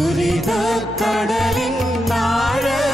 ദുരിതക്കടലിൻ ആഴത്തിൽ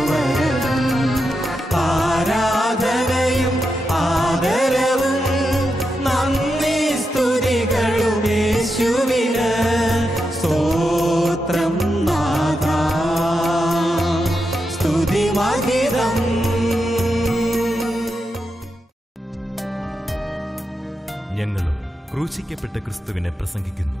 ക്രൂശിക്കപ്പെട്ട ക്രിസ്തുവിനെ പ്രസംഗിക്കുന്നു.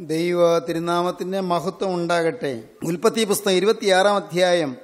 ദൈവ തിരുനാമത്തിന് മഹത്വം ഉണ്ടാകട്ടെ. ഉൽപ്പത്തി പുസ്തകം ഇരുപത്തിയാറാം അധ്യായം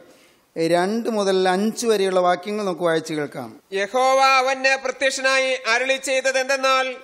രണ്ട് മുതൽ അഞ്ച് വരെയുള്ള വാക്യങ്ങൾ നമുക്ക് വായിച്ചു കേൾക്കാം. യഹോവ അവന് പ്രത്യക്ഷനായി അരുളി ചെയ്തത് എന്തെന്നാൽ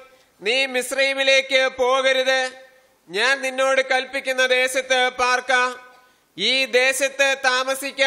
നീ മിശ്രൈമിലേക്ക് പോകരുത്. ഞാൻ നിന്നോട് കൽപ്പിക്കുന്ന ദേശത്ത് പാർക്ക. ഈ ദേശത്ത് താമസിക്ക.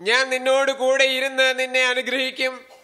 ഞാൻ നിന്നോട് കൂടെ ഇരുന്ന് നിന്നെ അനുഗ്രഹിക്കും.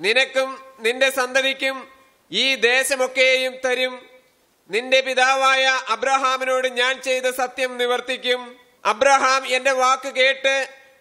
നിനക്കും നിന്റെ സന്തതിക്കും ഈ ദേശമൊക്കെയും തരും. നിന്റെ പിതാവായ അബ്രഹാമിനോട് ഞാൻ ചെയ്ത സത്യം നിവർത്തിക്കും. അബ്രഹാം എന്റെ വാക്ക് കേട്ട്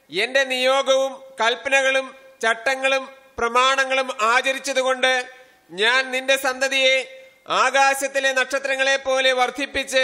എന്റെ നിയോഗവും കൽപ്പനകളും ചട്ടങ്ങളും പ്രമാണങ്ങളും ആചരിച്ചതുകൊണ്ട് ഞാൻ നിന്റെ സന്തതിയെ ആകാശത്തിലെ നക്ഷത്രങ്ങളെ പോലെ വർദ്ധിപ്പിച്ച്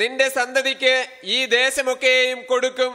നിന്റെ സന്തതിക്ക് ഈ ദേശമൊക്കെയും കൊടുക്കും.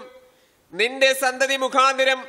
നിന്റെ സന്തതി മുഖാന്തരം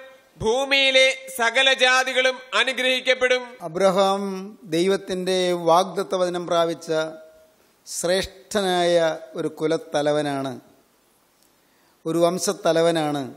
ഭൂമിയിലെ സകല ജാതികളും അനുഗ്രഹിക്കപ്പെടും. അബ്രഹാം ദൈവത്തിന്റെ വാഗ്ദത്ത വചനം പ്രാപിച്ച ശ്രേഷ്ഠനായ ഒരു കുലത്തലവനാണ്. ഒരു വംശത്തലവനാണ്.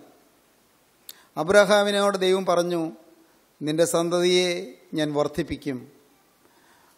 അബ്രഹാമിനോട് ദൈവം പറഞ്ഞു നിന്റെ സന്തതിയെ ഞാൻ വർദ്ധിപ്പിക്കും.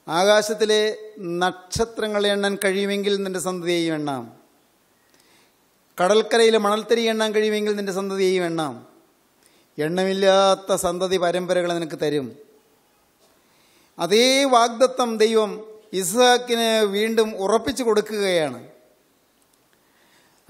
ആകാശത്തിലെ നക്ഷത്രങ്ങളെ എണ്ണാൻ കഴിയുമെങ്കിൽ നിന്റെ സന്തതിയെയും എണ്ണാം. കടൽക്കരയിലെ മണൽത്തരി എണ്ണാൻ കഴിയുമെങ്കിൽ നിന്റെ സന്തതിയെയും എണ്ണാം. എണ്ണമില്ലാത്ത സന്തതി പരമ്പരകൾ നിനക്ക് തരും. അതേ വാഗ്ദത്തം ദൈവം ഇസ്ഹാക്കിന് വീണ്ടും ഉറപ്പിച്ചു കൊടുക്കുകയാണ്.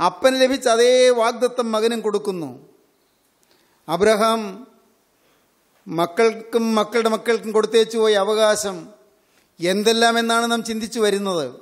അപ്പന് ലഭിച്ച അതേ വാഗ്ദത്തം മകനും കൊടുക്കുന്നു. അബ്രഹാം മക്കൾക്കും മക്കളുടെ മക്കൾക്കും കൊടുത്തേച്ചു പോയ അവകാശം എന്തെല്ലാം എന്നാണ് നാം ചിന്തിച്ചു വരുന്നത്?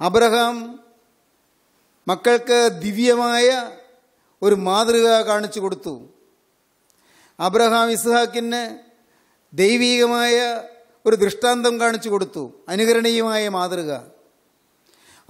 അബ്രഹാം മക്കൾക്ക് ദിവ്യമായ ഒരു മാതൃക കാണിച്ചു കൊടുത്തു. അബ്രഹാം ഇസ്ഹാക്കിന് ദൈവീകമായ ഒരു ദൃഷ്ടാന്തം കാണിച്ചു കൊടുത്തു. അനുകരണീയമായ മാതൃക.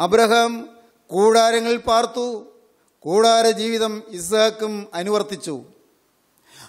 അബ്രഹാം കൂടാരങ്ങളിൽ പാർത്തു. കൂടാര ജീവിതം ഇസ്ഹാക്കും അനുവർത്തിച്ചു.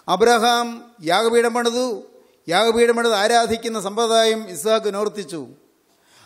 അബ്രഹാം യാഗപീഠം പണിതു. യാഗപീഠം പണിത് ആരാധിക്കുന്ന സമ്പ്രദായം ഇസ്ഹാക്ക് നിവർത്തിച്ചു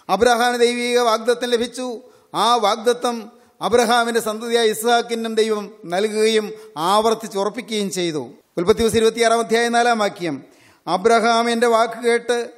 അബ്രഹാമിന് ദൈവിക വാഗ്ദത്തം ലഭിച്ചു. ആ വാഗ്ദത്തം അബ്രഹാമിന്റെ സന്തതിയായ ഇസ്ഹാക്കിനും ദൈവം നൽകുകയും ആവർത്തിച്ച് ഉറപ്പിക്കുകയും ചെയ്തു. ഉൽപ്പത്തി ദിവസം ഇരുപത്തിയാറാം അധ്യായം നാലാം വാക്യം. അബ്രഹാം എന്റെ വാക്ക് കേട്ട്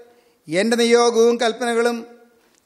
എന്റെ നിയോഗവും കൽപ്പനകളും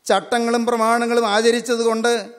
ചട്ടങ്ങളും പ്രമാണങ്ങളും ആചരിച്ചതുകൊണ്ട്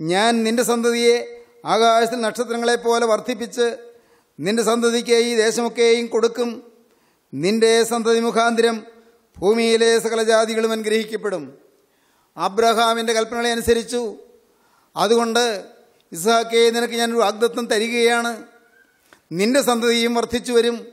ഞാൻ നിന്റെ സന്തതിയെ ആകാശത്തിൽ നക്ഷത്രങ്ങളെപ്പോലെ വർദ്ധിപ്പിച്ച് നിന്റെ സന്തതിക്ക് ഈ ദേശമൊക്കെയും കൊടുക്കും. നിന്റെ സന്തതി മുഖാന്തിരം ഭൂമിയിലെ സകല ജാതികളും അനുഗ്രഹിക്കപ്പെടും. അബ്രഹാമിന്റെ കൽപ്പനകളെ അനുസരിച്ചു. അതുകൊണ്ട് ഇസ്ഹാക്കേ നിനക്ക് ഞാനൊരു വാഗ്ദത്വം തരികയാണ്. നിന്റെ സന്തതിയും വർദ്ധിച്ചു വരും.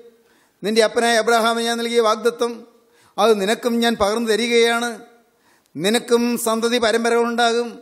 നിന്റെ അപ്പനായ അബ്രഹാമിന് ഞാൻ നൽകിയ വാഗ്ദത്വം അത് നിനക്കും ഞാൻ പകർന്നു തരികയാണ്. നിനക്കും സന്തതി പരമ്പരകളുണ്ടാകും.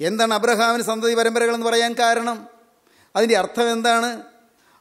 എന്താണ് അബ്രഹാമിന് സന്തതി പരമ്പരകൾ എന്ന് പറയാൻ കാരണം? അതിന്റെ അർത്ഥം എന്താണ്?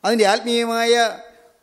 അതിന്റെ ആത്മീയമായ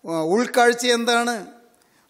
ഉൾക്കാഴ്ച എന്താണ്?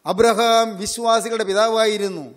അബ്രഹാം വിശ്വാസികളുടെ പിതാവായിരുന്നു.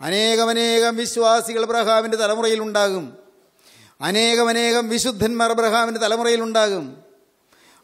അനേകമനേകം വിശ്വാസികൾ അബ്രഹാമിന്റെ തലമുറയിലുണ്ടാകും അനേകമനേകം വിശുദ്ധന്മാർ അബ്രഹാമിന്റെ തലമുറയിലുണ്ടാകും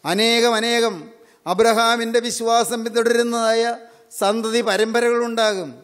അനേകം അനേകം അബ്രഹാമിന്റെ വിശ്വാസം പിന്തുടരുന്നതായ സന്തതി പരമ്പരകളുണ്ടാകും.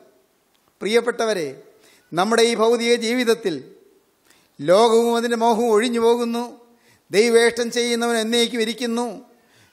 പ്രിയപ്പെട്ടവരെ നമ്മുടെ ഈ ഭൗതിക ജീവിതത്തിൽ ലോകവും അതിന്റെ മോഹവും ഒഴിഞ്ഞു പോകുന്നു. ദൈവേഷ്ടം ചെയ്യുന്നവൻ എന്നേക്കും ഇരിക്കുന്നു.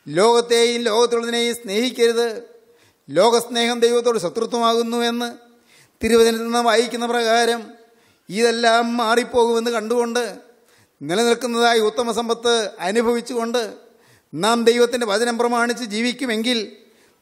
ലോകത്തെയും ലോകത്തുള്ളതിനെയും സ്നേഹിക്കരുത്. ലോകസ്നേഹം ദൈവത്തോട് ശത്രുത്വമാകുന്നു എന്ന് തിരുവചനത്തിൽ നിന്ന് വായിക്കുന്ന പ്രകാരം ഇതെല്ലാം മാറിപ്പോകുമെന്ന് കണ്ടുകൊണ്ട് നിലനിൽക്കുന്നതായി ഉത്തമ സമ്പത്ത് അനുഭവിച്ചുകൊണ്ട് നാം ദൈവത്തിന്റെ വചനം പ്രമാണിച്ച് ജീവിക്കുമെങ്കിൽ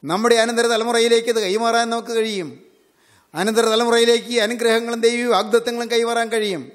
നമ്മുടെ അനന്തര തലമുറയിലേക്ക് അത് കൈമാറാൻ നമുക്ക് കഴിയും. അനന്തര തലമുറയിലേക്ക് അനുഗ്രഹങ്ങളും ദൈവിക വാഗ്ദത്തങ്ങളും കൈമാറാൻ കഴിയും.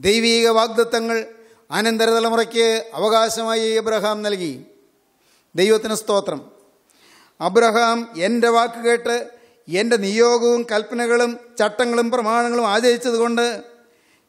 ദൈവീക വാഗ്ദത്തങ്ങൾ അനന്തര തലമുറയ്ക്ക് അവകാശമായി അബ്രഹാം നൽകി. ദൈവത്തിന് സ്തോത്രം. അബ്രഹാം എന്റെ വാക്ക് കേട്ട് എന്റെ നിയോഗവും കൽപ്പനകളും ചട്ടങ്ങളും പ്രമാണങ്ങളും ആചരിച്ചതുകൊണ്ട്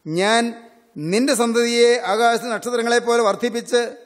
ഞാൻ നിന്റെ സന്തതിയെ ആകാശ നക്ഷത്രങ്ങളെപ്പോലെ വർദ്ധിപ്പിച്ച്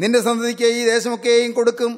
നിന്റെ സന്തതിക്ക് ഈ ദേശമൊക്കെയും കൊടുക്കും.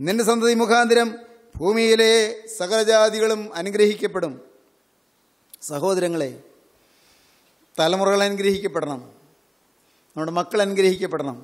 നിന്റെ സന്തതി മുഖാന്തരം ഭൂമിയിലെ സകലജാതികളും അനുഗ്രഹിക്കപ്പെടും. സഹോദരങ്ങളെ തലമുറകൾ അനുഗ്രഹിക്കപ്പെടണം. നമ്മുടെ മക്കൾ അനുഗ്രഹിക്കപ്പെടണം.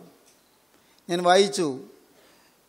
ഞാൻ വായിച്ചു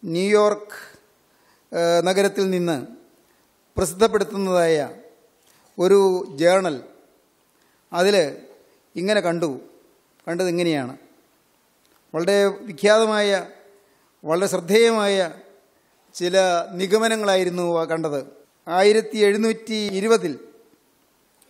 ന്യൂയോർക്ക് നഗരത്തിൽ നിന്ന് പ്രസിദ്ധപ്പെടുത്തുന്നതായ ഒരു ജേണൽ അതിൽ ഇങ്ങനെ കണ്ടു കണ്ടത് ഇങ്ങനെയാണ്. വളരെ വിഖ്യാതമായ വളരെ ശ്രദ്ധേയമായ ചില നിഗമനങ്ങളായിരുന്നു കണ്ടത്. ആയിരത്തി എഴുന്നൂറ്റി ഇരുപതിൽ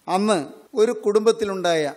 അന്ന് ഒരു കുടുംബത്തിലുണ്ടായ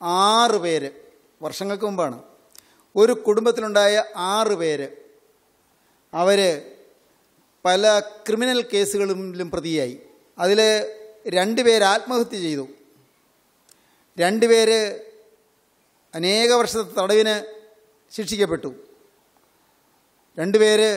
ആറ് പേര് വർഷങ്ങൾക്ക് മുമ്പാണ് ഒരു കുടുംബത്തിലുണ്ടായ ആറ് പേര് അവർ പല ക്രിമിനൽ കേസുകളിലും പ്രതിയായി. അതിൽ രണ്ട് പേര് ആത്മഹത്യ ചെയ്തു. രണ്ട് പേര് അനേക വർഷത്തെ തടവിന് ശിക്ഷിക്കപ്പെട്ടു. രണ്ടുപേര്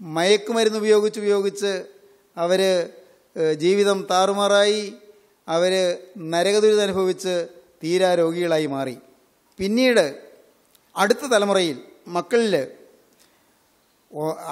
മയക്കുമരുന്ന് ഉപയോഗിച്ച് ഉപയോഗിച്ച് അവർ ജീവിതം താറുമാറായി. അവർ നരകദുരിതം അനുഭവിച്ച് തീരാ രോഗികളായി മാറി. പിന്നീട് അടുത്ത തലമുറയിൽ മക്കളിൽ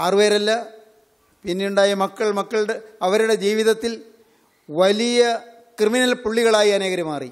ആറുപേരല്ല പിന്നെയുണ്ടായ മക്കൾ മക്കളുടെ അവരുടെ ജീവിതത്തിൽ വലിയ ക്രിമിനൽ പുള്ളികളായി അനേകർ മാറി.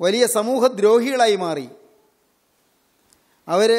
വലിയ സമൂഹദ്രോഹികളായി മാറി. അവർ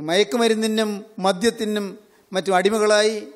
മയക്കുമരുന്നിനും മദ്യത്തിനും മറ്റും അടിമകളായി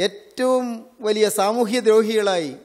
ഏറ്റവും വലിയ സാമൂഹ്യ ദ്രോഹികളായി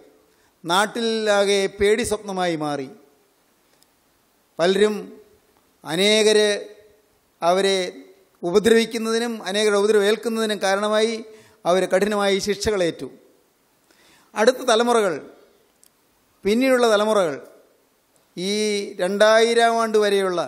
നാട്ടിലാകെ പേടി സ്വപ്നമായി മാറി. പലരും അനേകര് അവരെ ഉപദ്രവിക്കുന്നതിനും അനേകരെ ഉപദ്രവേൽക്കുന്നതിനും കാരണമായി അവർ കഠിനമായി ശിക്ഷകളേറ്റു. അടുത്ത തലമുറകൾ പിന്നീടുള്ള തലമുറകൾ ഈ രണ്ടായിരം ആണ്ട് വരെയുള്ള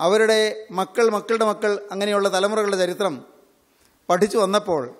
അവരുടെ മക്കൾ മക്കളുടെ മക്കൾ അങ്ങനെയുള്ള തലമുറകളുടെ ചരിത്രം പഠിച്ചു വന്നപ്പോൾ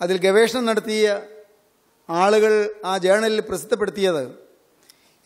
അതിൽ ഗവേഷണം നടത്തിയ ആളുകൾ ആ ജേണലിൽ പ്രസിദ്ധപ്പെടുത്തിയത്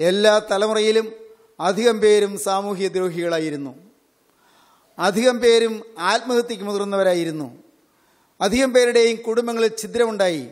എല്ലാ തലമുറയിലും അധികം പേരും സാമൂഹ്യ ദ്രോഹികളായിരുന്നു. അധികം പേരും ആത്മഹത്യക്ക് മുതിർന്നവരായിരുന്നു. അധികം പേരുടെയും കുടുംബങ്ങളിൽ ഛിദ്രമുണ്ടായി.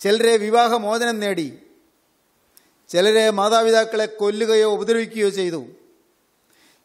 ചിലരെ വിവാഹമോചനം നേടി. ചിലരെ മാതാപിതാക്കളെ കൊല്ലുകയോ ഉപദ്രവിക്കുകയോ ചെയ്തു.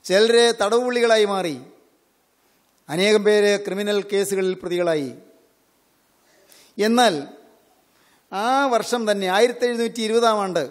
ചിലരെ തടവുപുള്ളികളായി മാറി. അനേകം പേര് ക്രിമിനൽ കേസുകളിൽ പ്രതികളായി. എന്നാൽ ആ വർഷം തന്നെ ആയിരത്തി എഴുന്നൂറ്റി ഇരുപതാം ആണ്ട്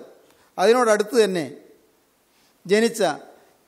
അതിനോടടുത്ത് തന്നെ ജനിച്ച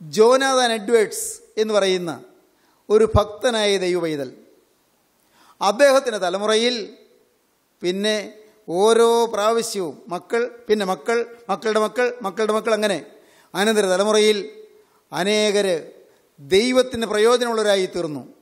ജോനാഥൻ എഡ്വേർഡ്സ് എന്ന് പറയുന്ന ഒരു ഭക്തനായ ദൈവപൈതൽ അദ്ദേഹത്തിന്റെ തലമുറയിൽ പിന്നെ ഓരോ പ്രാവശ്യവും മക്കൾ പിന്നെ മക്കൾ മക്കളുടെ മക്കൾ മക്കളുടെ മക്കൾ അങ്ങനെ. അനന്തര തലമുറയിൽ അനേകർ ദൈവത്തിന് പ്രയോജനമുള്ളവരായി തീർന്നു.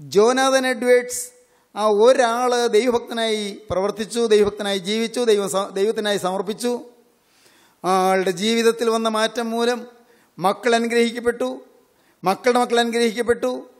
ജോനാഥൻ എഡ്വേർഡ്സ് ആ ഒരാൾ ദൈവഭക്തനായി പ്രവർത്തിച്ചു ദൈവഭക്തനായി ജീവിച്ചു ദൈവം ദൈവത്തിനായി സമർപ്പിച്ചു. ആളുടെ ജീവിതത്തിൽ വന്ന മാറ്റം മൂലം മക്കൾ അനുഗ്രഹിക്കപ്പെട്ടു മക്കളുടെ മക്കൾ അനുഗ്രഹിക്കപ്പെട്ടു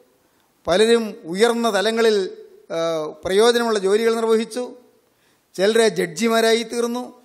പലരും ഉയർന്ന തലങ്ങളിൽ പ്രയോജനമുള്ള ജോലികൾ നിർവഹിച്ചു. ചിലരെ ജഡ്ജിമാരായി തീർന്നു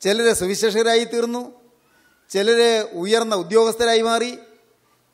ചിലരെ സുവിശേഷകരായി തീർന്നു. ചിലരെ ഉയർന്ന ഉദ്യോഗസ്ഥരായി മാറി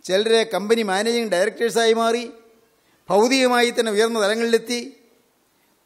ചിലർ കമ്പനി മാനേജിംഗ് ഡയറക്ടേഴ്സായി മാറി ഭൗതികമായി തന്നെ ഉയർന്ന തലങ്ങളിലെത്തി.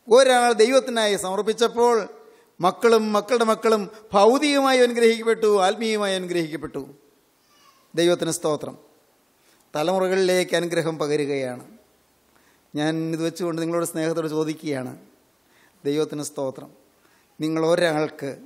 ഒരാൾ ദൈവത്തിനായി സമർപ്പിച്ചപ്പോൾ മക്കളും മക്കളുടെ മക്കളും ഭൗതികമായി അനുഗ്രഹിക്കപ്പെട്ടു ആത്മീയമായി അനുഗ്രഹിക്കപ്പെട്ടു. ദൈവത്തിന് സ്തോത്രം. തലമുറകളിലേക്ക് അനുഗ്രഹം പകരുകയാണ്. ഞാൻ ഇത് വെച്ചുകൊണ്ട് നിങ്ങളോട് സ്നേഹത്തോട് ചോദിക്കുകയാണ്. ദൈവത്തിന് സ്തോത്രം. നിങ്ങൾ ഒരാൾക്ക്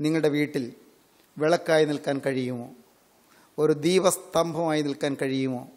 നിങ്ങളുടെ വീട്ടിൽ വിളക്കായി നിൽക്കാൻ കഴിയുമോ? ഒരു ദീപസ്തംഭമായി നിൽക്കാൻ കഴിയുമോ?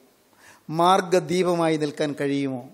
മാർഗദീപമായി നിൽക്കാൻ കഴിയുമോ?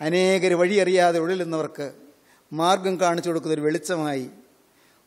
അനേകർ വഴിയറിയാതെ ഉഴലുന്നവർക്ക് മാർഗം കാണിച്ചു കൊടുക്കുന്ന ഒരു വെളിച്ചമായി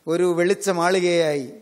ഒരു വെളിച്ചമാളികയായി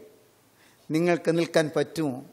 നിങ്ങൾക്ക് നിൽക്കാൻ പറ്റുമോ?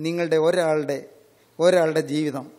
നിങ്ങളുടെ ഒരാളുടെ ഒരാളുടെ ജീവിതം.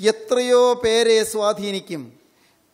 എത്രയോ പേരെ സ്വാധീനിക്കും.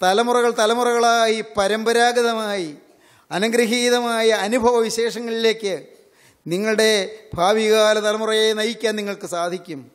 തലമുറകൾ തലമുറകളായി പരമ്പരാഗതമായി അനുഗ്രഹീതമായ അനുഭവ വിശേഷങ്ങളിലേക്ക് നിങ്ങളുടെ ഭാവികാല തലമുറയെ നയിക്കാൻ നിങ്ങൾക്ക് സാധിക്കും.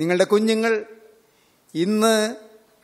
നിങ്ങളുടെ കുഞ്ഞുങ്ങൾ ഇന്ന്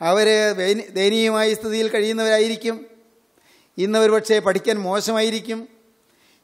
അവർ ദയനീയമായ സ്ഥിതിയിൽ കഴിയുന്നവരായിരിക്കും. ഇന്നവർ പക്ഷേ പഠിക്കാൻ മോശമായിരിക്കും.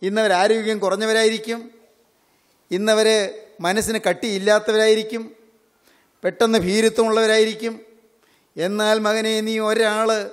ഇന്നവർ ആരോഗ്യം കുറഞ്ഞവരായിരിക്കും. ഇന്നവർ മനസ്സിന് കട്ടിയില്ലാത്തവരായിരിക്കും. പെട്ടെന്ന് ഭീരുത്വമുള്ളവരായിരിക്കും. എന്നാൽ മകനെ നീ ഒരാൾ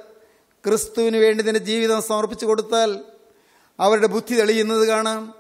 ക്രിസ്തുവിന് വേണ്ടി നിന്റെ ജീവിതം സമർപ്പിച്ചു കൊടുത്താൽ അവരുടെ ബുദ്ധി തെളിയുന്നത് കാണാം.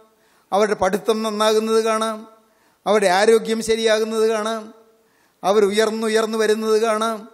അവരുടെ പഠിത്തം നന്നാകുന്നത് കാണാം. അവരുടെ ആരോഗ്യം ശരിയാകുന്നത് കാണാം. അവർ ഉയർന്നുയർന്നു വരുന്നത് കാണാം.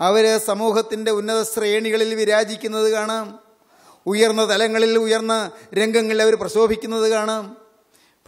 അവർ സമൂഹത്തിന്റെ ഉന്നത ശ്രേണികളിൽ വിരാജിക്കുന്നത് കാണാം. ഉയർന്ന തലങ്ങളിൽ ഉയർന്ന രംഗങ്ങളിൽ അവർ പ്രശോഭിക്കുന്നത് കാണാം.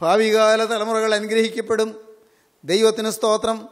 ഭാവികാല തലമുറകൾ അനുഗ്രഹിക്കപ്പെടും. ദൈവത്തിന് സ്തോത്രം.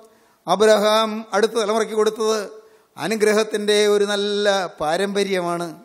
അബ്രഹാം അടുത്ത തലമുറയ്ക്ക് കൊടുത്തത് അനുഗ്രഹത്തിന്റെ ഒരു നല്ല പാരമ്പര്യമാണ്.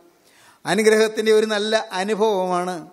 അനുഗ്രഹത്തിന്റെ ഒരു നല്ല അനുഭവമാണ്.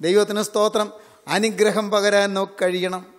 ദൈവത്തിന് സ്തോത്രം. അനുഗ്രഹം പകരാൻ നമുക്ക് കഴിയണം.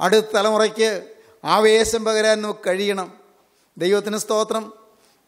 അടുത്ത തലമുറയ്ക്ക് ആവേശം പകരാൻ നമുക്ക് കഴിയണം. ദൈവത്തിന് സ്തോത്രം.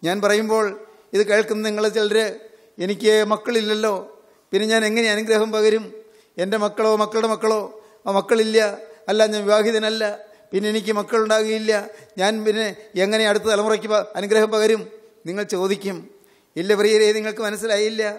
ഞാൻ പറയുമ്പോൾ ഇത് കേൾക്കുന്ന നിങ്ങൾ ചിലർ എനിക്ക് മക്കളില്ലല്ലോ. പിന്നെ ഞാൻ എങ്ങനെ അനുഗ്രഹം പകരും? എന്റെ മക്കളോ മക്കളുടെ മക്കളോ? ആ മക്കളില്ല. അല്ല ഞാൻ വിവാഹിതനല്ല. പിന്നെ എനിക്ക് മക്കളുണ്ടാകുകയില്ല. ഞാൻ പിന്നെ എങ്ങനെ അടുത്ത തലമുറയ്ക്ക് അനുഗ്രഹം പകരും? നിങ്ങൾ ചോദിക്കും. ഇല്ല പ്രിയരെ നിങ്ങൾക്ക് മനസ്സിലായില്ല.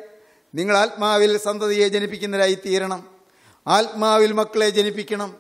നിങ്ങൾ ആത്മാവിൽ സന്തതിയെ ജനിപ്പിക്കുന്നവരായി തീരണം. ആത്മാവിൽ മക്കളെ ജനിപ്പിക്കണം.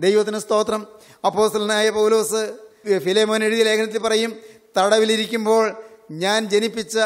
ദൈവത്തിന് സ്തോത്രം. അപ്പോസ്റ്റലനായ പൗലോസ് ഫിലേമോൻ എഴുതിയ ലേഖനത്തിൽ പറയും തടവിലിരിക്കുമ്പോൾ ഞാൻ ജനിപ്പിച്ച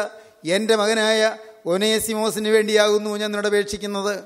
എന്റെ മകനായ ഒനേസിമോസിന് വേണ്ടിയാകുന്നു ഞാൻ നിന്നോട് അപേക്ഷിക്കുന്നത്.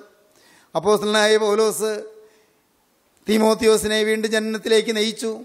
അപ്പോസ്റ്റലനായ പൗലോസ് തീമോത്തിയോസിനെ വീണ്ടും ജനനത്തിലേക്ക് നയിച്ചു.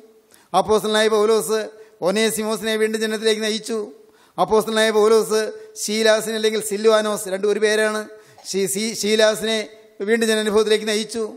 അപ്പോസ്റ്റലനായ പൗലോസ് ഒനേസിമോസിനെ വീണ്ടും ജനനത്തിലേക്ക് നയിച്ചു. അപ്പോസ്റ്റലനായ പൗലോസ് ഷീലാസിനെ അല്ലെങ്കിൽ സില്ലുവാനോസ് രണ്ടു ഒരു പേരാണ്. ഷീ- സി ഷീലാസിനെ വീണ്ടും ജനാനുഭവത്തിലേക്ക് നയിച്ചു.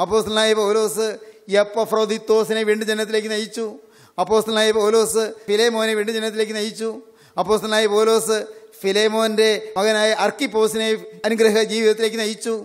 അപ്പോസ്റ്റലായ പൗലോസ് യപ്പഫ്രോദിത്തോസിനെ വീണ്ടും ജനത്തിലേക്ക് നയിച്ചു. അപ്പോസ്റ്റലായ പൗലോസ് ഫിലേമോനെ വീണ്ടും ജനത്തിലേക്ക് നയിച്ചു. അപ്പോസ്റ്റലായ പൗലോസ് ഫിലേമോന്റെ മകനായ അർക്കിപ്പോസിനെ അനുഗ്രഹ ജീവിതത്തിലേക്ക് നയിച്ചു.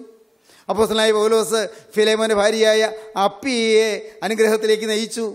അപ്പോസ്റ്റലായ പൗലോസ് ഫിലേമോന്റെ ഭാര്യയായ അപ്പിയെ അനുഗ്രഹത്തിലേക്ക് നയിച്ചു.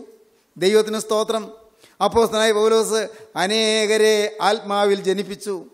ദൈവത്തിന് സ്തോത്രം. അപ്പോസ്റ്റലനായ പൗലോസ് അനേകരെ ആത്മാവിൽ ജനിപ്പിച്ചു.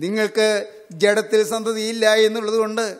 നിങ്ങൾക്ക് ജഡത്തിൽ സന്തതിയില്ല എന്നുള്ളത് കൊണ്ട്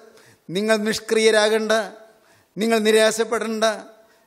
നിങ്ങൾ നിഷ്ക്രിയരാകണ്ട നിങ്ങൾ നിരാശപ്പെടേണ്ട.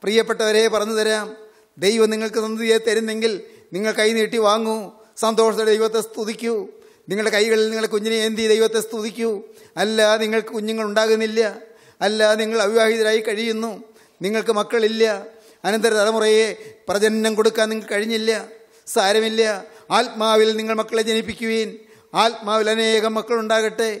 പ്രിയപ്പെട്ടവരെ പറഞ്ഞു തരാം. ദൈവം നിങ്ങൾക്ക് സന്തതിയെ തരുന്നെങ്കിൽ നിങ്ങൾ കൈ നീട്ടി വാങ്ങൂ. സന്തോഷത്തോടെ ദൈവത്തെ സ്തുതിക്കൂ. നിങ്ങളുടെ കൈകളിൽ നിങ്ങളുടെ കുഞ്ഞിനെ ഏന്തി ദൈവത്തെ സ്തുതിക്കൂ. അല്ല നിങ്ങൾക്ക് കുഞ്ഞുങ്ങൾ ഉണ്ടാകുന്നില്ല. അല്ല നിങ്ങൾ അവിവാഹിതരായി കഴിയുന്നു. നിങ്ങൾക്ക് മക്കളില്ല. അനന്തര തലമുറയെ പ്രജനനം കൊടുക്കാൻ നിങ്ങൾക്ക് കഴിഞ്ഞില്ല സാരമില്ല. ആത്മാവിൽ നിങ്ങൾ മക്കളെ ജനിപ്പിക്കുവീൻ. ആത്മാവിൽ അനേകം മക്കളുണ്ടാകട്ടെ.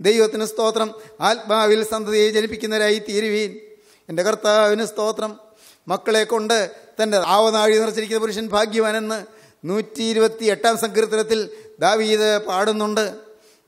ദൈവത്തിന് സ്തോത്രം. ആത്മാവിൽ സന്തതിയെ ജനിപ്പിക്കുന്നവരായി തീരുവീൻ. എന്റെ കർത്താവിന് സ്തോത്രം. മക്കളെ കൊണ്ട് തന്റെ ആവനാഴി നിറച്ചിരിക്കുന്ന പുരുഷൻ ഭാഗ്യവാനെന്ന് നൂറ്റി ഇരുപത്തി എട്ടാം സങ്കീർത്തനത്തിൽ ദാവീദ് പാടുന്നുണ്ട്.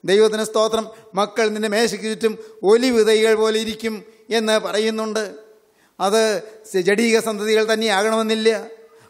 ദൈവത്തിന് സ്തോത്രം. മക്കൾ നിന്റെ മേശയ്ക്ക് ചുറ്റും ഒലിവിതൈകൾ പോലെ ഇരിക്കും എന്ന് പറയുന്നുണ്ട്. അത് ജഡീക സന്തതികൾ തന്നെയാകണമെന്നില്ല.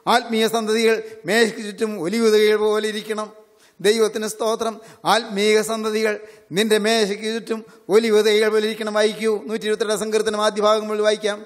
ആത്മീയ സന്തതികൾ മേശയ്ക്ക് ചുറ്റും ഒലിവുതകൾ പോലെ ഇരിക്കണം. ദൈവത്തിന് സ്തോത്രം. ആത്മീയ സന്തതികൾ നിന്റെ മേശയ്ക്ക് ചുറ്റും ഒലിവുതകൾ പോലെ ഇരിക്കണം. വായിക്കൂ. നൂറ്റി ഇരുപത്തിരണ്ട് സങ്കീർത്തനം ആദ്യ ഭാഗം മുഴുവൻ വായിക്കാം.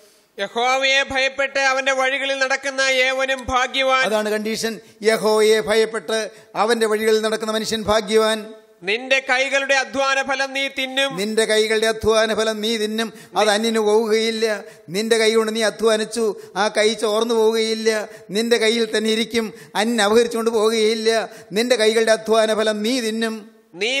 യഹോവയെ ഭയപ്പെട്ട് അവന്റെ വഴികളിൽ നടക്കുന്ന ഏവനും ഭാഗ്യവാൻ. അതാണ് കണ്ടീഷൻ യഹോവയെ ഭയപ്പെട്ട് അവന്റെ വഴികളിൽ നടക്കുന്ന മനുഷ്യൻ ഭാഗ്യവാൻ. നിന്റെ കൈകളുടെ അധ്വാന ഫലം നീ തിന്നും. നിന്റെ കൈകളുടെ അധ്വാന ഫലം നീ തിന്നും. അത് അന്യന് പോവുകയില്ല. നിന്റെ കൈ കൊണ്ട് നീ അധ്വാനിച്ചു. ആ കൈ ചോർന്നു പോവുകയില്ല. നിന്റെ കയ്യിൽ തന്നെ ഇരിക്കും. അന്യൻ അപഹരിച്ചുകൊണ്ട് പോവുകയില്ല. നിന്റെ കൈകളുടെ അധ്വാന ഫലം നീ തിന്നും. നീ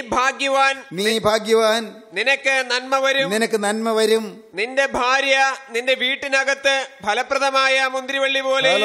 ഭാഗ്യവാൻ. നീ ഭാഗ്യവാൻ. നിനക്ക് നന്മ വരും. നിനക്ക് നന്മ വരും. നിന്റെ ഭാര്യ നിന്റെ വീട്ടിനകത്ത് ഫലപ്രദമായ മുന്തിരിവള്ളി പോലെ.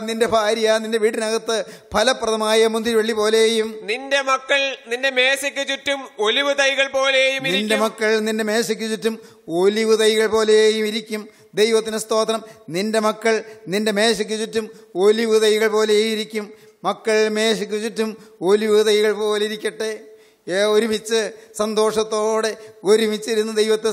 നിന്റെ ഭാര്യ നിന്റെ വീട്ടിനകത്ത് ഫലപ്രദമായ മുന്തിരിവള്ളി പോലെയും. നിന്റെ മക്കൾ നിന്റെ മേശയ്ക്ക് ചുറ്റും ഒലിവ് തൈകൾ പോലെയും നിന്റെ മക്കൾ നിന്റെ മേശയ്ക്ക് ചുറ്റും ഒലിവ് തൈകൾ പോലെയും ഇരിക്കും. ദൈവത്തിന് സ്തോത്രം. നിന്റെ മക്കൾ നിന്റെ മേശയ്ക്ക് ചുറ്റും ഒലിവ് തൈകൾ പോലെയും ഇരിക്കും. മക്കൾ മേശയ്ക്ക് ചുറ്റും ഒലിവ് തൈകൾ പോലെ ഇരിക്കട്ടെ. ഒരുമിച്ച് സന്തോഷത്തോടെ ഒരുമിച്ചിരുന്ന് ദൈവത്തെ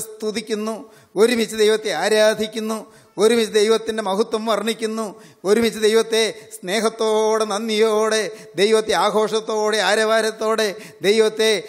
സ്തുതിക്കുന്നു ഒരുമിച്ച് ദൈവത്തെ ആരാധിക്കുന്നു ഒരുമിച്ച് ദൈവത്തിന്റെ മഹത്വം വർണിക്കുന്നു. ഒരുമിച്ച് ദൈവത്തെ സ്നേഹത്തോടെ നന്ദിയോടെ ദൈവത്തെ ആഘോഷത്തോടെ ആരവാരത്തോടെ ദൈവത്തെ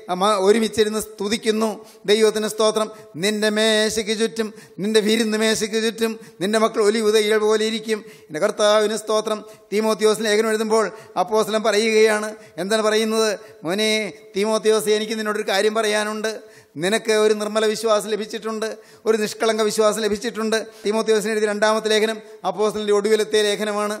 ഒരുമിച്ചിരുന്ന് സ്തുതിക്കുന്നു. ദൈവത്തിന് സ്തോത്രം. നിന്റെ മേശയ്ക്ക് ചുറ്റും നിന്റെ വിരുന്ന് മേശയ്ക്ക് ചുറ്റും നിന്റെ മക്കൾ ഒലിവ് തൈകൾ പോലെ ഇരിക്കും. എന്റെ കർത്താവിന് സ്തോത്രം. തീമോത്യോസ് ലേഖനം എഴുതുമ്പോൾ അപ്പോസ്ലം പറയുകയാണ്. എന്താണ് പറയുന്നത്? മോനെ തീമോത്യോസ് എനിക്ക് നിന്നോടൊരു കാര്യം പറയാനുണ്ട്. നിനക്ക് ഒരു നിർമ്മല വിശ്വാസം ലഭിച്ചിട്ടുണ്ട് ഒരു നിഷ്കളങ്ക വിശ്വാസം ലഭിച്ചിട്ടുണ്ട്. തീമോത്യോസിന് എഴുതിയ രണ്ടാമത്തെ ലേഖനം അപ്പോസ്ലിന്റെ ഒടുവിലത്തെ ലേഖനമാണ്.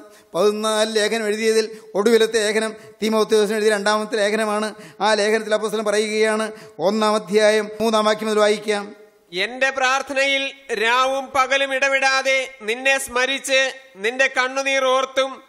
പതിനാല് ലേഖനം എഴുതിയതിൽ ഒടുവിലത്തെ ലേഖനം തീമോത്യോസിന് എഴുതിയ രണ്ടാമത്തെ ലേഖനമാണ്. ആ ലേഖനത്തിൽ അപ്പോസ്ലം പറയുകയാണ് ഒന്നാം അധ്യായം മൂന്നാം വാക്യം മുതൽ വായിക്കാം. എന്റെ പ്രാർത്ഥനയിൽ രാവും പകലും ഇടവിടാതെ നിന്നെ സ്മരിച്ച് നിന്റെ കണ്ണുനീർ ഓർത്തും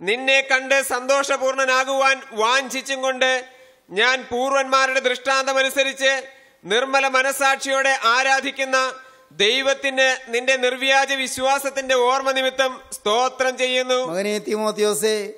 നിന്നെ കണ്ട് സന്തോഷപൂർണനാകുവാൻ വാഞ്ചിച്ചും കൊണ്ട് ഞാൻ പൂർവന്മാരുടെ ദൃഷ്ടാന്തമനുസരിച്ച് നിർമ്മല മനസാക്ഷിയോടെ ആരാധിക്കുന്ന ദൈവത്തിന് നിന്റെ നിർവ്യാജ വിശ്വാസത്തിന്റെ ഓർമ്മ നിമിത്തം സ്തോത്രം ചെയ്യുന്നു. തീമോത്യോസേ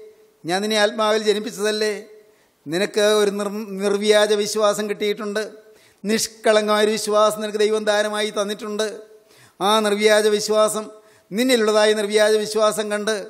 ഞാൻ നിന്നെ ആത്മാവിൽ ജനിപ്പിച്ചതല്ലേ? നിനക്ക് ഒരു നിർ നിർവ്യാജ വിശ്വാസം കിട്ടിയിട്ടുണ്ട്. നിഷ്കളങ്കമായ ഒരു വിശ്വാസം നിനക്ക് ദൈവം ദാനമായി തന്നിട്ടുണ്ട്. ആ നിർവ്യാജ വിശ്വാസം നിന്നിലുള്ളതായ നിർവ്യാജ വിശ്വാസം കണ്ട്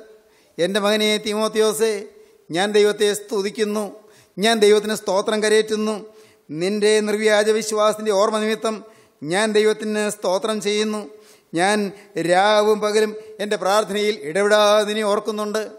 എന്റെ മകനെ തീമോത്യോസേ ഞാൻ ദൈവത്തെ സ്തുതിക്കുന്നു. ഞാൻ ദൈവത്തിന് സ്തോത്രം കരയേറ്റുന്നു നിന്റെ നിർവ്യാജ വിശ്വാസത്തിന്റെ ഓർമ്മ നിമിത്തം ഞാൻ ദൈവത്തിന് സ്തോത്രം ചെയ്യുന്നു. ഞാൻ രാവും പകലും എന്റെ പ്രാർത്ഥനയിൽ ഇടപെടാതെ നീ ഓർക്കുന്നുണ്ട്.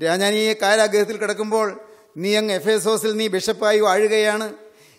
ഞാൻ ഈ കാരാഗ്രഹത്തിൽ കിടക്കുമ്പോൾ നീ അങ്ങ് എഫ് എസോസിൽ നീ ബിഷപ്പായി വാഴുകയാണ്.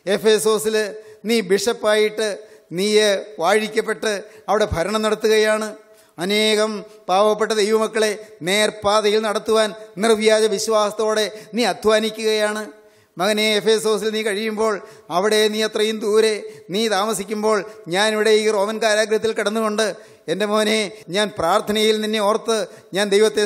എഫ് എസോസിൽ നീ ബിഷപ്പായിട്ട് നീയെ വാഴിക്കപ്പെട്ട് അവിടെ ഭരണം നടത്തുകയാണ്. അനേകം പാവപ്പെട്ട ദൈവമക്കളെ നേർപാതയിൽ നടത്തുവാൻ നിർവ്യാജ വിശ്വാസത്തോടെ നീ അധ്വാനിക്കുകയാണ്. മകനെ എഫ് എസോസിൽ നീ കഴിയുമ്പോൾ അവിടെ നീ അത്രയും ദൂരെ നീ താമസിക്കുമ്പോൾ ഞാനിവിടെ ഈ റോമൻ കാരാഗ്രഹത്തിൽ കിടന്നുകൊണ്ട് എന്റെ മോനെ ഞാൻ പ്രാർത്ഥനയിൽ നിന്നെ ഓർത്ത് ഞാൻ ദൈവത്തെ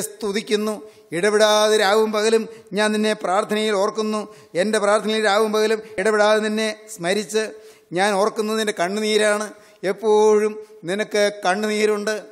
സ്തുതിക്കുന്നു. ഇടപെടാതെ രാവും പകലും ഞാൻ നിന്നെ പ്രാർത്ഥനയിൽ ഓർക്കുന്നു. എന്റെ പ്രാർത്ഥനയിൽ രാവും പകലും ഇടപെടാതെ നിന്നെ സ്മരിച്ച് ഞാൻ ഓർക്കുന്നത് നിന്റെ കണ്ണുനീരാണ്. എപ്പോഴും നിനക്ക് കണ്ണുനീരുണ്ട്.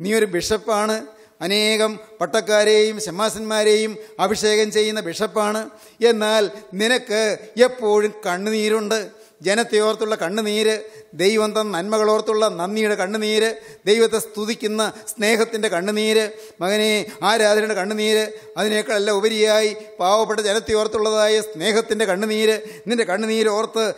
നീ ഒരു ബിഷപ്പാണ്. അനേകം പട്ടക്കാരെയും ശമാസന്മാരെയും അഭിഷേകം ചെയ്യുന്ന ബിഷപ്പാണ്. എന്നാൽ നിനക്ക് എപ്പോഴും കണ്ണുനീരുണ്ട്. ജനത്തെ ഓർത്തുള്ള കണ്ണുനീര് ദൈവം തന്ന നന്മകളോർത്തുള്ള നന്ദിയുടെ കണ്ണുനീര് ദൈവത്തെ സ്തുതിക്കുന്ന സ്നേഹത്തിന്റെ കണ്ണുനീര് മകനെ ആരാധനയുടെ കണ്ണുനീര് അതിനേക്കാളെല്ലാം ഉപരിയായി പാവപ്പെട്ട ജനത്തെ ഓർത്തുള്ളതായ സ്നേഹത്തിന്റെ കണ്ണുനീര് നിന്റെ കണ്ണുനീര് ഓർത്ത്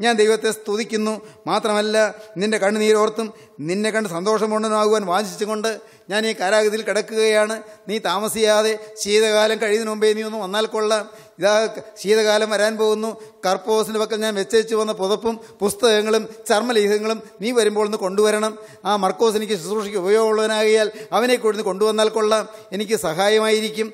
ഞാൻ ദൈവത്തെ സ്തുതിക്കുന്നു. മാത്രമല്ല നിന്റെ കണ്ണുനീരോർത്തും നിന്നെ കണ്ട് സന്തോഷമുണ്ടെന്നാകുവാൻ വാഞ്ചിച്ചുകൊണ്ട് ഞാൻ ഈ കാരാഗതിയിൽ കിടക്കുകയാണ്. നീ താമസിയാതെ ശീതകാലം കഴിയുന്നതിന് മുമ്പേ നീ ഒന്ന് വന്നാൽ കൊള്ളാം. ഇതാ ശീതകാലം വരാൻ പോകുന്നു. കർപ്പോസിന്റെ പക്കൽ ഞാൻ വെച്ചേച്ച് വന്ന പുതപ്പും പുസ്തകങ്ങളും ചർമ്മലേഖങ്ങളും നീ വരുമ്പോൾ ഒന്ന് കൊണ്ടുവരണം. ആ മർക്കോസ് എനിക്ക് ശുശ്രൂഷയ്ക്ക് ഉപയോഗമുള്ളവനാകിയാൽ അവനെ കൊടുത്ത് കൊണ്ടുവന്നാൽ കൊള്ളാം. എനിക്ക് സഹായമായിരിക്കും.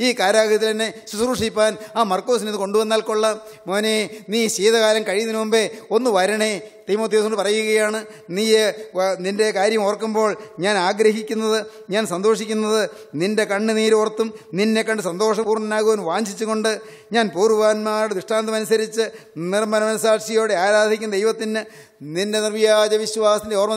ഈ കാരാഗതിൽ എന്നെ ശുശ്രൂഷിപ്പാൻ ആ മർക്കോസിനെ ഇത് കൊണ്ടുവന്നാൽ കൊള്ളാം. മോനെ നീ ശീതകാലം കഴിയുന്നതിന് മുമ്പേ ഒന്ന് വരണേ. തീമോത്യോസിനോട് പറയുകയാണ് നീ നിന്റെ നിന്റെ കാര്യം ഓർക്കുമ്പോൾ ഞാൻ ആഗ്രഹിക്കുന്നത് ഞാൻ സന്തോഷിക്കുന്നത് നിന്റെ കണ്ണുനീരോർത്തും നിന്നെ കണ്ട് സന്തോഷപൂർണനാകുവാൻ വാഞ്ചിച്ചുകൊണ്ട് ഞാൻ പൂർവാന്മാരുടെ ദൃഷ്ടാന്തമനുസരിച്ച് നിർമ്മനസാക്ഷിയോടെ ആരാധിക്കുന്ന ദൈവത്തിന് നിന്റെ നിർവ്യാജ വിശ്വാസത്തിന്റെ ഓർമ്മ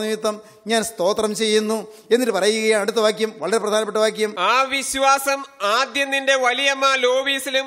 നിമിത്തം ഞാൻ സ്തോത്രം ചെയ്യുന്നു. എന്നിട്ട് പറയുകയാണ് അടുത്ത വാക്യം വളരെ പ്രധാനപ്പെട്ട വാക്യം. ആ വിശ്വാസം ആദ്യം നിന്റെ വലിയമ്മ ലോവീസിലും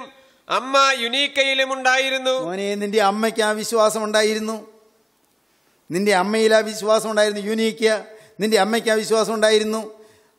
അമ്മ യുനീക്കയിലും ഉണ്ടായിരുന്നു. മോനെ നിന്റെ അമ്മയ്ക്ക് ആ വിശ്വാസം ഉണ്ടായിരുന്നു. നിന്റെ അമ്മയിൽ ആ വിശ്വാസം ഉണ്ടായിരുന്നു യൂനിക്ക്. നിന്റെ അമ്മയ്ക്ക് ആ വിശ്വാസം ഉണ്ടായിരുന്നു.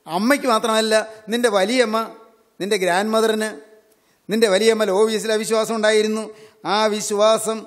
അമ്മയ്ക്ക് മാത്രമല്ല നിന്റെ വലിയമ്മ നിന്റെ ഗ്രാൻഡ് മദറിന് നിന്റെ വലിയമ്മ ലോവിയസിൽ ആ വിശ്വാസം ഉണ്ടായിരുന്നു. ആ വിശ്വാസം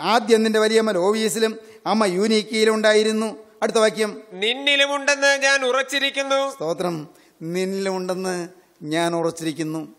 ആദ്യം നിന്റെ വലിയമ്മ ലോവിയസിലും അമ്മ യൂനീക്കയിലും ഉണ്ടായിരുന്നു. അടുത്ത വാക്യം. നിന്നിലും ഉണ്ടെന്ന് ഞാൻ ഉറച്ചിരിക്കുന്നു. സ്തോത്രം. നിന്നിലും ഉണ്ടെന്ന് ഞാൻ ഉറച്ചിരിക്കുന്നു.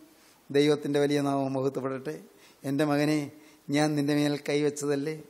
ദൈവത്തിന്റെ വലിയ നാമം മഹത്വപ്പെടട്ടെ. എന്റെ മകനെ ഞാൻ നിന്റെ മേൽ കൈവച്ചതല്ലേ?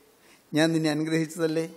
ഞാൻ നിന്നെ അനുഗ്രഹിച്ചതല്ലേ?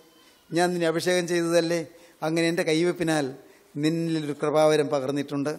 ഞാൻ നിന്നെ അഭിഷേകം ചെയ്തതല്ലേ? അങ്ങനെ എന്റെ കൈവെപ്പിനാൽ നിന്നിലൊരു കൃപാവരം പകർന്നിട്ടുണ്ട്.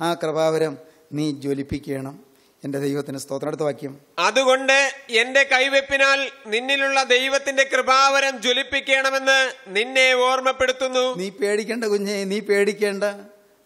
ആ കൃപാവരം നീ ജ്വലിപ്പിക്കണം. എന്റെ ദൈവത്തിന് സ്തോത്രം. അടുത്ത വാക്യം. അതുകൊണ്ട് എന്റെ കൈവെപ്പിനാൽ നിന്നിലുള്ള ദൈവത്തിന്റെ കൃപാവരം ജ്വലിപ്പിക്കണമെന്ന് നിന്നെ ഓർമ്മപ്പെടുത്തുന്നു. നീ പേടിക്കേണ്ട കുഞ്ഞെ നീ പേടിക്കേണ്ട.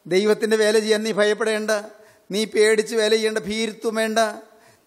ദൈവത്തിന്റെ വേല ചെയ്യാൻ നീ ഭയപ്പെടേണ്ട. നീ പേടിച്ച് വേല ചെയ്യേണ്ട ഭീരുത്വം വേണ്ട.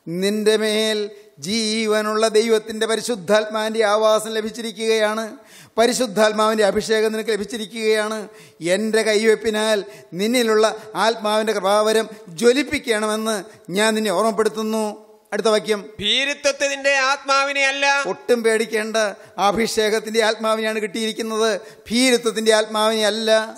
നിന്റെ മേൽ ജീവനുള്ള ദൈവത്തിന്റെ പരിശുദ്ധാത്മാന്റെ ആവാസം ലഭിച്ചിരിക്കുകയാണ്. പരിശുദ്ധാത്മാവിന്റെ അഭിഷേകം നിനക്ക് ലഭിച്ചിരിക്കുകയാണ്. എന്റെ കൈവെപ്പിനാൽ നിന്നിലുള്ള ആത്മാവിന്റെ കൃപാവരം ജ്വലിപ്പിക്കണമെന്ന് ഞാൻ നിന്നെ ഓർമ്മപ്പെടുത്തുന്നു. അടുത്ത വാക്യം. ഭീരുത്വത്തിന്റെ ആത്മാവിനെ അല്ല ഒട്ടും പേടിക്കേണ്ട അഭിഷേകത്തിന്റെ ആത്മാവിനെയാണ് കിട്ടിയിരിക്കുന്നത്. ഭീരുത്വത്തിന്റെ ആത്മാവിനെ അല്ല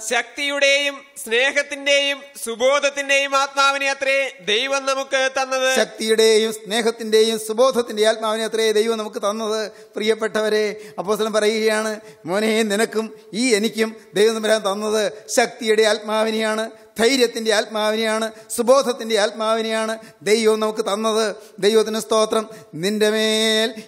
ശക്തിയുടെയും സ്നേഹത്തിന്റെയും സുബോധത്തിന്റെയും ആത്മാവിനെ അത്രേ ദൈവം നമുക്ക് തന്നത്. ശക്തിയുടെയും സ്നേഹത്തിന്റെയും സുബോധത്തിന്റെ ആത്മാവിനെ അത്രേ ദൈവം നമുക്ക് തന്നത്. പ്രിയപ്പെട്ടവരെ അപ്പോസ്തലൻ പറയുകയാണ് മോനെ നിനക്കും ഈ എനിക്കും ദൈവം തമ്പുരാൻ തന്നത്. ശക്തിയുടെ ആത്മാവിനെയാണ് ധൈര്യത്തിന്റെ ആത്മാവിനെയാണ് സുബോധത്തിന്റെ ആത്മാവിനെയാണ് ദൈവം നമുക്ക് തന്നത്. ദൈവത്തിന് സ്തോത്രം. നിന്റെ മേൽ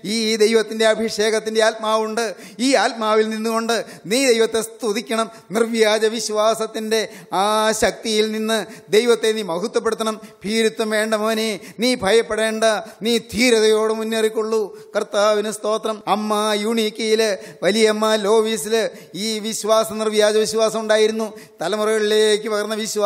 ഈ ദൈവത്തിന്റെ അഭിഷേകത്തിന്റെ ആത്മാവുണ്ട്. ഈ ആത്മാവിൽ നിന്നുകൊണ്ട് നീ ദൈവത്തെ സ്തുതിക്കണം. നിർവ്യാജ വിശ്വാസത്തിന്റെ ആ ശക്തിയിൽ നിന്ന് ദൈവത്തെ നീ മഹത്വപ്പെടുത്തണം. ഭീരുത്വം വേണ്ട മോനെ. നീ ഭയപ്പെടേണ്ട. നീ ധീരതയോട് മുന്നേറിക്കൊള്ളൂ. കർത്താവിന് സ്തോത്രം. അമ്മ യൂണിക്കിയിൽ വലിയമ്മ ലോവീസിൽ ഈ വിശ്വാസ നിർവ്യാജ വിശ്വാസം ഉണ്ടായിരുന്നു. തലമുറകളിലേക്ക് പകർന്ന വിശ്വാസം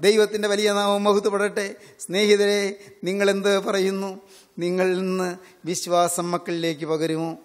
ദൈവത്തിന്റെ വലിയ നാമം മഹത്വപ്പെടട്ടെ. സ്നേഹിതരെ നിങ്ങളെന്ത് പറയുന്നു? നിങ്ങളിൽ നിന്ന് വിശ്വാസം മക്കളിലേക്ക് പകരുമോ?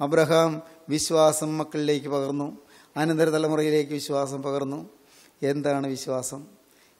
അബ്രഹാം വിശ്വാസം മക്കളിലേക്ക് പകർന്നു. അനന്തര തലമുറയിലേക്ക് വിശ്വാസം പകർന്നു. എന്താണ് വിശ്വാസം?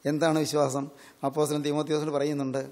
എന്താണ് വിശ്വാസം? അപ്പോസലൻ തിമോത്യോസിന് പറയുന്നുണ്ട്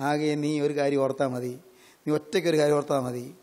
ആകെ നീ ഒരു കാര്യം ഓർത്താൽ മതി. നീ ഒറ്റയ്ക്കൊരു കാര്യം ഓർത്താൽ മതി.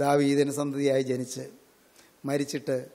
ദാവീതന് സന്തതിയായി ജനിച്ച് മരിച്ചിട്ട്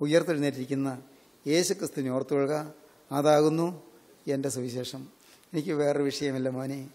ഉയർത്തെഴുന്നേറ്റിരിക്കുന്ന യേശുക്രിസ്തുവിനെ ഓർത്തുകൊള്ളുക അതാകുന്നു എന്റെ സുവിശേഷം. എനിക്ക് വേറൊരു വിഷയമില്ല മോനെ.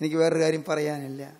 എനിക്ക് വേറൊരു കാര്യം പറയാനില്ല.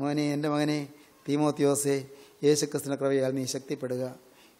മോനെ എന്റെ മകനെ തീമോത്യോസെ യേശുക്രിസ്തുവിന്റെ കൃപയാൽ നീ ശക്തിപ്പെടുക.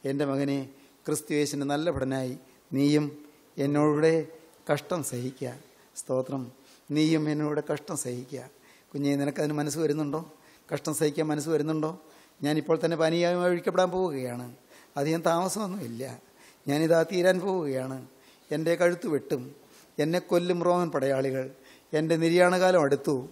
എന്റെ മകനെ ക്രിസ്തു യേശുവിന്റെ നല്ല ഭടനായി നീയും എന്നോടെ കഷ്ടം സഹിക്കുക. സ്തോത്രം. നീയും എന്നോട് കഷ്ടം സഹിക്കുക. കുഞ്ഞെ നിനക്കതിന് മനസ്സ് വരുന്നുണ്ടോ? കഷ്ടം സഹിക്കാൻ മനസ്സ് വരുന്നുണ്ടോ? ഞാനിപ്പോൾ തന്നെ പനിയായി ഒഴിക്കപ്പെടാൻ പോവുകയാണ്. അധികം താമസമൊന്നുമില്ല. ഞാനിതാ തീരാൻ പോവുകയാണ്. എന്റെ കഴുത്ത് വെട്ടും. എന്നെ കൊല്ലും റോമൻ പടയാളികൾ. എന്റെ നിര്യാണകാലം അടുത്തു.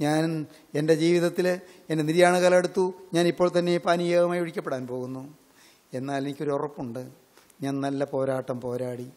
ഞാൻ എന്റെ ജീവിതത്തിൽ എന്റെ നിര്യാണകാലം അടുത്തു. ഞാൻ ഇപ്പോൾ തന്നെ പാനീയകമായി ഒഴിക്കപ്പെടാൻ പോകുന്നു. എന്നാൽ എനിക്കൊരു ഉറപ്പുണ്ട്. ഞാൻ നല്ല പോരാട്ടം പോരാടി.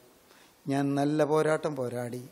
ഞാൻ നല്ല പോരാട്ടം പോരാടി.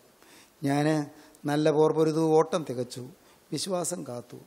ഞാൻ നല്ല പോർ പൊരുതു ഓട്ടം തികച്ചു. വിശ്വാസം കാത്തു.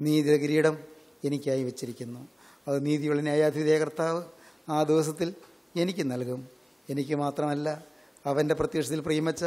നീതിയുടെ കിരീടം എനിക്കായി വച്ചിരിക്കുന്നു. അത് നീതിയുള്ള ന്യായാധിപതിയ കർത്താവ് ആ ദിവസത്തിൽ എനിക്ക് നൽകും. എനിക്ക് മാത്രമല്ല അവന്റെ പ്രത്യക്ഷത്തിൽ പ്രിയമച്ച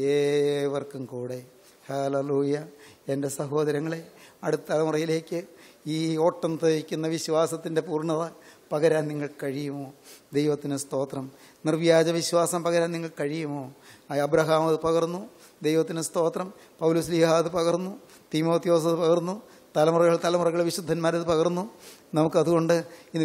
ഏവർക്കും കൂടെ. ഹാലലൂയ എന്റെ സഹോദരങ്ങളെ അടുത്ത തലമുറയിലേക്ക് ഈ ഓട്ടം തയ്ക്കുന്ന വിശ്വാസത്തിന്റെ പൂർണത പകരാൻ നിങ്ങൾ കഴിയുമോ? ദൈവത്തിന് സ്തോത്രം. നിർവ്യാജ വിശ്വാസം പകരാൻ നിങ്ങൾ കഴിയുമോ? അബ്രഹാം അത് പകർന്നു. ദൈവത്തിന് സ്തോത്രം. പൗലുസ്ലിഹ അത് പകർന്നു. തീമോത്യോസ് അത് പകർന്നു. തലമുറകൾ തലമുറകൾ വിശുദ്ധന്മാരത് പകർന്നു. നമുക്കതുകൊണ്ട് ഇന്ന്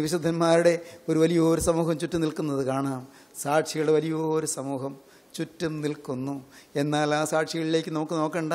വിശുദ്ധന്മാരുടെ ഒരു വലിയൊരു സമൂഹം ചുറ്റി നിൽക്കുന്നത് കാണാം. സാക്ഷികളുടെ വലിയൊരു സമൂഹം ചുറ്റും നിൽക്കുന്നു. എന്നാൽ ആ സാക്ഷികളിലേക്ക് നമുക്ക് നോക്കണ്ട.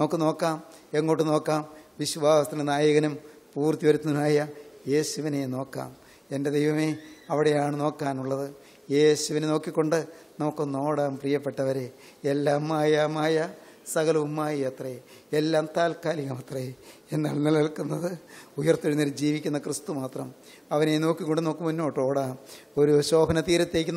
നമുക്ക് നോക്കാം. എങ്ങോട്ട് നോക്കാം? വിശ്വാസത്തിന് നായകനും പൂർത്തി വരുത്തുന്നതിനായ യേശുവിനെ നോക്കാം. എന്റെ ദൈവമേ അവിടെയാണ് നോക്കാനുള്ളത്. യേശുവിനെ നോക്കിക്കൊണ്ട് നമുക്കൊന്നോടാം പ്രിയപ്പെട്ടവരെ. എല്ലാം മായ മായ സകലവും മായ അത്രേ എല്ലാം താൽക്കാലികം അത്രേ എന്നാൽ നിലനിൽക്കുന്നത് ഉയർത്തെഴുന്നേറ്റ് ജീവിക്കുന്ന ക്രിസ്തു മാത്രം. അവനെ നോക്കിക്കൊണ്ട് നോക്ക് മുന്നോട്ട് ഓടാം. ഒരു ശോഭന തീരത്തേക്ക്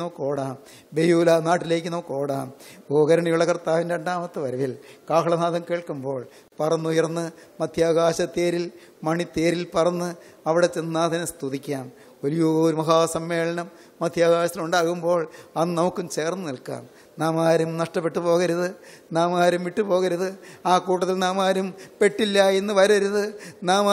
നോക്ക് ഓടാം. ബെയൂല നാട്ടിലേക്ക് നോക്ക് ഓടാം. ഓകരണിയുള്ള കർത്താവിന്റെ രണ്ടാമത്തെ വരവിൽ കാഹളനാഥം കേൾക്കുമ്പോൾ പറന്നുയർന്ന് മധ്യാകാശത്തേരിൽ മണിത്തേരിൽ പറന്ന് അവിടെ ചെന്നാഥനെ സ്തുതിക്കാം. വലിയൊരു മഹാസമ്മേളനം മധ്യാകാശത്തിലുണ്ടാകുമ്പോൾ അന്ന് നമുക്കും ചേർന്ന് നിൽക്കാം. നാം ആരും നഷ്ടപ്പെട്ടു പോകരുത് നാം ആരും വിട്ടുപോകരുത്. ആ കൂട്ടത്തിൽ നാം ആരും പെട്ടില്ല എന്ന് വരരുത് നാം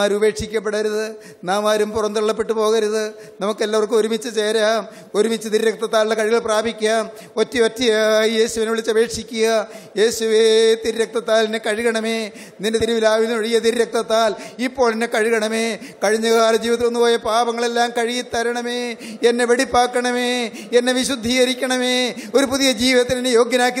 ആരും ഉപേക്ഷിക്കപ്പെടരുത് നാം ആരും പുറന്തള്ളപ്പെട്ടു പോകരുത്. നമുക്കെല്ലാവർക്കും ഒരുമിച്ച് ചേരാം ഒരുമിച്ച് തിരുരക്തത്താലുള്ള കഴിവ് പ്രാപിക്കാം. ഒറ്റ ഒറ്റയായി യേശുവിനെ വിളിച്ചപേക്ഷിക്കുക യേശുവേ തിരുരക്തത്താൽ കഴുകണമേ. നിന്റെ തിരുവിലാവിൽ ഒഴിയ തിരുരക്തത്താൽ ഇപ്പോൾ എന്നെ കഴുകണമേ. കഴിഞ്ഞ കാല ജീവിതത്തിൽ നിന്ന് പോയ പാപങ്ങളെല്ലാം കഴുകി തരണമേ എന്നെ വെടിപ്പാക്കണമേ. എന്നെ വിശുദ്ധീകരിക്കണമേ. ഒരു പുതിയ ജീവിതത്തിന് എന്നെ യോഗ്യനാക്കി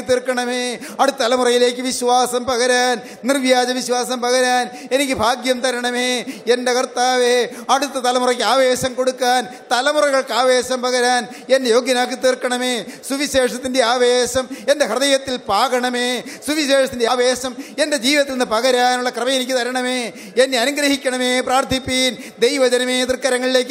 തീർക്കണമേ. അടുത്ത തലമുറയിലേക്ക് വിശ്വാസം പകരാൻ നിർവ്യാജ വിശ്വാസം പകരാൻ എനിക്ക് ഭാഗ്യം തരണമേ. എന്റെ കർത്താവേ അടുത്ത തലമുറയ്ക്ക് ആവേശം കൊടുക്കാൻ തലമുറകൾക്ക് ആവേശം പകരാൻ എന്നെ യോഗ്യനാക്കി തീർക്കണമേ. സുവിശേഷത്തിന്റെ ആവേശം എന്റെ ഹൃദയത്തിൽ പാകണമേ. സുവിശേഷത്തിന്റെ ആവേശം എന്റെ ജീവിതത്തിൽ നിന്ന് പകരാനുള്ള കൃപ എനിക്ക് തരണമേ. എന്നെ അനുഗ്രഹിക്കണമേ പ്രാർത്ഥിപ്പീൻ. ദൈവജനമേ തൃക്കരങ്ങളിലേക്ക്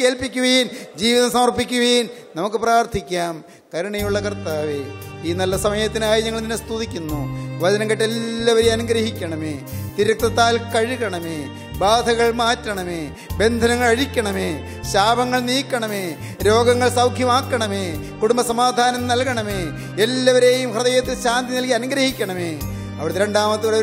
ഏൽപ്പിക്കുവീൻ. ജീവിതം സമർപ്പിക്കുവീൻ. നമുക്ക് പ്രാർത്ഥിക്കാം. കരുണയുള്ള കർത്താവേ ഈ നല്ല സമയത്തിനായി ഞങ്ങൾ നിന്നെ സ്തുതിക്കുന്നു. വചനം കേട്ട് എല്ലാവരെയും അനുഗ്രഹിക്കണമേ. തിരക്തത്താൽ കഴുകണമേ. ബാധകൾ മാറ്റണമേ. ബന്ധനങ്ങൾ അഴിക്കണമേ. ശാപങ്ങൾ നീക്കണമേ. രോഗങ്ങൾ സൗഖ്യമാക്കണമേ. കുടുംബസമാധാനം നൽകണമേ. എല്ലാവരെയും ഹൃദയത്തിൽ ശാന്തി നൽകി അനുഗ്രഹിക്കണമേ. അവിടുത്തെ രണ്ടാമത്തെ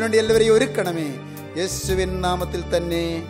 വേണ്ടി എല്ലാവരെയും ഒരുക്കണമേ. യേശുവിൻ നാമത്തിൽ തന്നെ.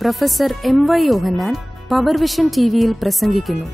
Professor M Y Yohannan power vision T വിയിൽ പ്രസംഗിക്കുന്നു.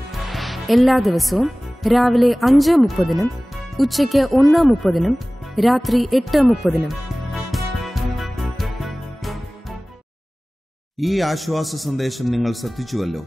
എല്ലാ ദിവസവും രാവിലെ അഞ്ച് മുപ്പതിനും ഉച്ചയ്ക്ക് ഒന്ന് മുപ്പതിനും രാത്രി എട്ട് മുപ്പതിനും. ഈ ആശ്വാസ സന്ദേശം നിങ്ങൾ ശ്രദ്ധിച്ചുവല്ലോ.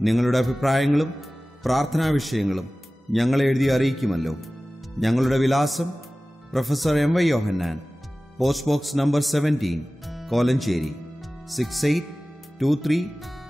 നിങ്ങളുടെ അഭിപ്രായങ്ങളും പ്രാർത്ഥനാ വിഷയങ്ങളും ഞങ്ങളെ എഴുതി അറിയിക്കുമല്ലോ. ഞങ്ങളുടെ വിലാസം professor M Y Yohannan post box number seventeen Kolenchery six eight two three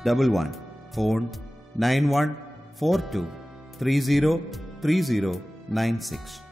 double one phone nine one four two. 303096.